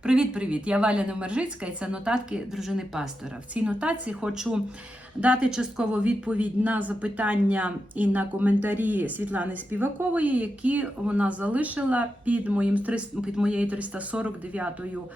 Привіт-привіт! Я Валя Немержицька і це нотатки дружини пастора. В цій нотації хочу дати часткову відповідь на запитання і на коментарі Світлани Співакової, які вона залишила під, моїм, під моєю 349-ю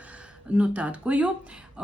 нотаткою. Е,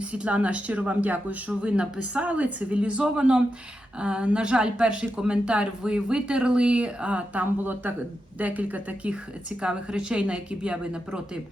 Світлана, щиро вам дякую, що ви написали цивілізовано. Е, На жаль, перший коментар ви витерли. Там було так декілька таких цікавих речей, на які б я би не проти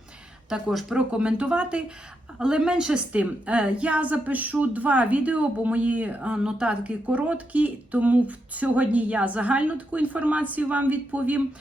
також прокоментувати. Але менше з тим, е, я запишу два відео, бо мої е, нотатки короткі, тому сьогодні я загальну таку інформацію вам відповім.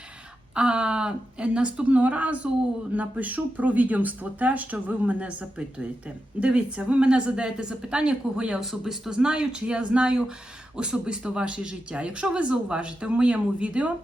А наступного разу напишу про відьомство, те, що ви в мене запитуєте. Дивіться, ви мене задаєте запитання, кого я особисто знаю, чи я знаю особисто ваше життя. Якщо ви зауважите в моєму відео,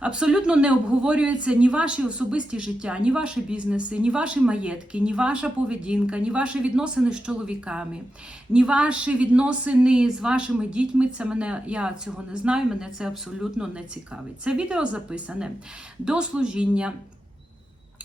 абсолютно не обговорюється ні ваші особисті життя, ні ваші бізнеси, ні ваші маєтки, ні ваша поведінка, ні ваші відносини з чоловіками, ні ваші відносини з вашими дітьми. Це мене я цього не знаю. Мене це абсолютно не цікавить. Це відео записане до служіння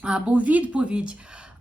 або відповідь.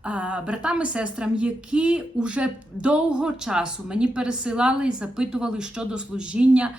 А, Братам і сестрам, які уже довго часу мені пересилали і запитували щодо служіння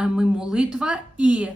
ми молитва, і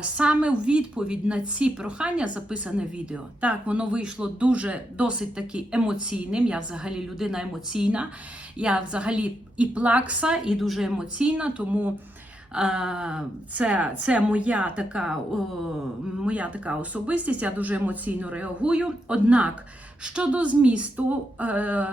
саме у відповідь на ці прохання записане відео. Так, воно вийшло дуже досить таки емоційним. Я взагалі людина емоційна. Я взагалі і плакса, і дуже емоційна, тому. Це, це моя така, о, моя така особистість, я дуже емоційно реагую. Однак, щодо змісту е,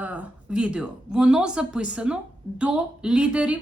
відео, воно записано до лідерів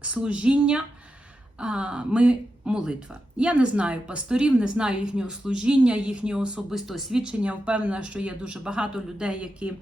служіння а, ми молитва. Я не знаю пасторів, не знаю їхнього служіння, їхнього особистого свідчення. Впевнена, що є дуже багато людей, які,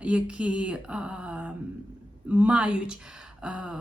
які а, мають. а,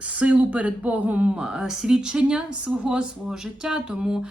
Силу перед Богом свідчення свого свого життя, тому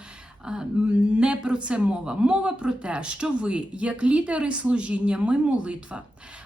це мова. Мова про те, що ви, як лідери служіння, ми молитва,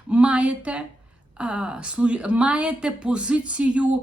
маєте, а, слу- маєте позицію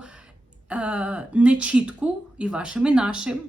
е, нечітку і вашим, і нашим.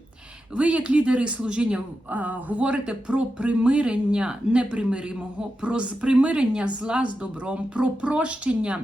Ви, як лідери служіння, е, говорите про примирення непримиримого, про примирення зла з добром, про прощення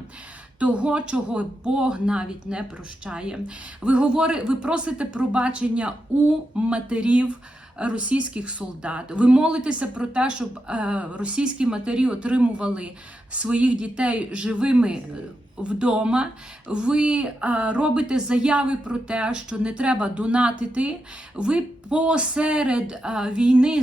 того, чого Бог навіть не прощає. Ви говори, ви просите пробачення у матерів російських солдат. Ви молитеся про те, щоб е, російські матері отримували своїх дітей живими. е, Вдома ви а, робите заяви про те, що не треба донатити. Ви посеред а, війни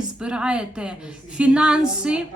збираєте фінанси.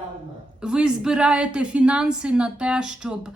Ви збираєте фінанси на те, щоб,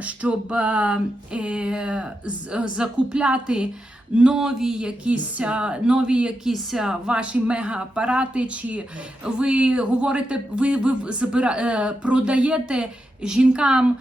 щоб е, е, закупляти нові якісь, нові якісь ваші мегаапарати, чи ви говорите, ви, ви збира, е, продаєте жінкам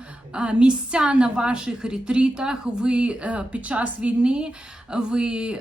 місця на ваших ретрітах. Ви е, під час війни ви.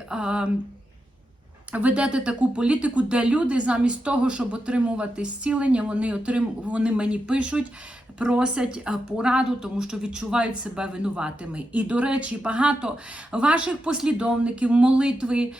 Ведете таку політику, де люди замість того, щоб отримувати зцілення, вони отрим... вони мені пишуть, просять пораду, тому що відчувають себе винуватими. І, до речі, багато ваших послідовників молитви,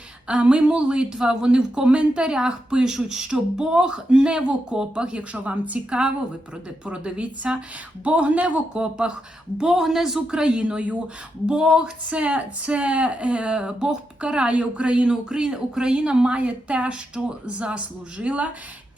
ми молитва, вони в коментарях пишуть, що Бог не в окопах. Якщо вам цікаво, ви проди- продивіться. Бог не в окопах, Бог не з Україною, Бог це, це е, Бог карає Україну. Україна має те, що заслужила.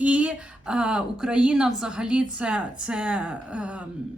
І е, Україна взагалі це, це е,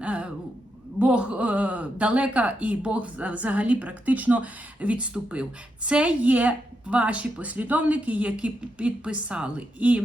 е, Бог е, далека, і Бог взагалі практично відступив. Це є ваші послідовники, які підписали. І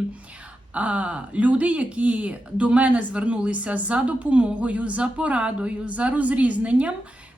а, люди, які до мене звернулися за допомогою, за порадою, за розрізненням,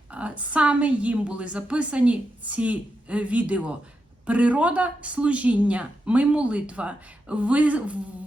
а, саме їм були записані ці е, відео. Природа служіння, ми молитва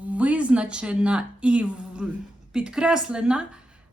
визначена і підкреслена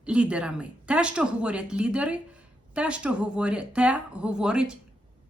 лідерами. Те, що говорять лідери, те, що говорять, те говорить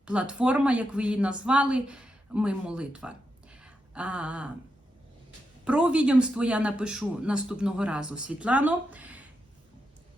платформа, як ви її назвали, ми молитва. А, про відьомство я напишу наступного разу, Світлано.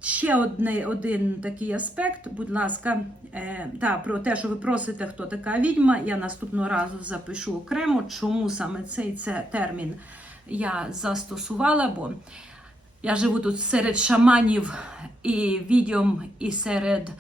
Ще одне, один такий аспект, будь ласка, е, та, про те, що ви просите, хто така відьма, я наступного разу запишу окремо, чому саме цей це термін я застосувала, бо Я живу тут серед шаманів і відьом, і серед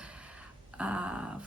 а,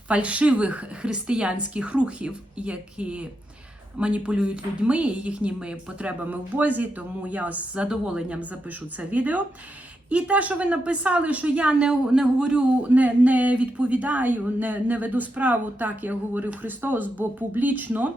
фальшивих християнських рухів, які маніпулюють людьми і їхніми потребами в Бозі. Тому я з задоволенням запишу це відео. І те, що ви написали, що я не, не говорю, не, не відповідаю, не, не веду справу так, як говорив Христос, бо публічно.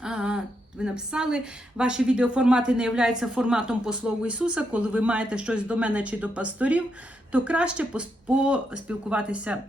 А, ви написали, ваші відеоформати не являються форматом по слову Ісуса. Коли ви маєте щось до мене чи до пасторів, то краще поспілкуватися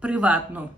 приватно.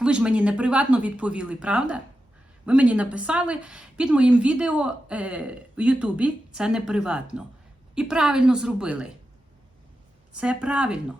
Ви ж мені не приватно відповіли, правда? Ви мені написали під моїм відео е, в Ютубі це не приватно. І правильно зробили. Це правильно.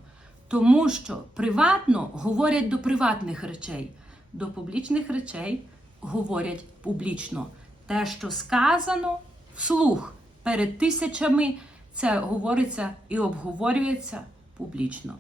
Тому що приватно говорять до приватних речей, до публічних речей говорять публічно. Те, що сказано вслух перед тисячами, це говориться і обговорюється публічно.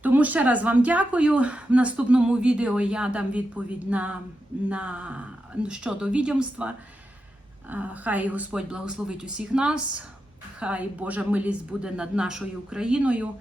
Тому ще раз вам дякую. В наступному відео я дам відповідь на, на щодо відьомства. А, Хай Господь благословить усіх нас, хай Божа милість буде над нашою Україною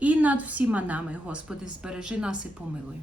і над всіма нами. Господи, збережи нас і помилуй.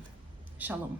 Шалом.